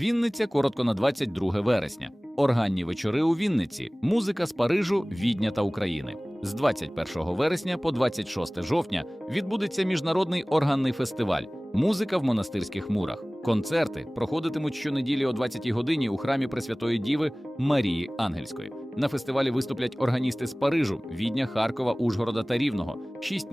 Вінниця коротко на 22 вересня. Органні вечори у Вінниці, музика з Парижу, Відня та України. З 21 вересня по 26 жовтня відбудеться міжнародний органний фестиваль Музика в монастирських мурах. Концерти проходитимуть щонеділі о 20-й годині у храмі Пресвятої Діви Марії Ангельської. На фестивалі виступлять органісти з Парижу, Відня, Харкова, Ужгорода та Рівного. Шість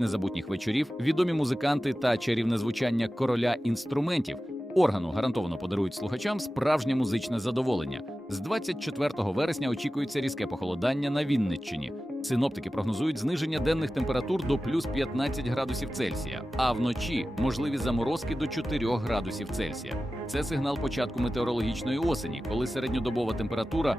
незабутніх вечорів, відомі музиканти та чарівне звучання короля інструментів. Органу гарантовано подарують слухачам справжнє музичне задоволення. З 24 вересня очікується різке похолодання на Вінниччині. Синоптики прогнозують зниження денних температур до плюс 15 градусів Цельсія, а вночі можливі заморозки до 4 градусів Цельсія. Це сигнал початку метеорологічної осені, коли середньодобова температура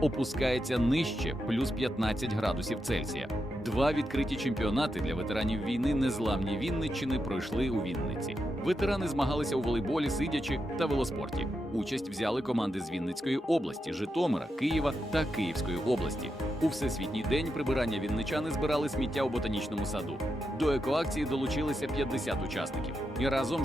опускається нижче плюс 15 градусів Цельсія. Два відкриті чемпіонати для ветеранів війни незламні Вінниччини пройшли у Вінниці. Ветерани змагалися у волейболі, сидячи та велоспорті. Участь взяли команди з Вінницької області, Житомира, Києва та Київської області. У всесвітній день прибирання вінничани збирали сміття у ботанічному саду. До екоакції долучилися 50 учасників і разом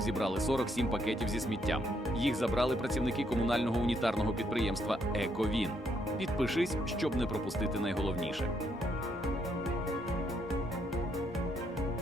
зібрали 47 пакетів зі сміттям. Їх забрали працівники комунального унітарного підприємства Ековін. Підпишись, щоб не пропустити найголовніше.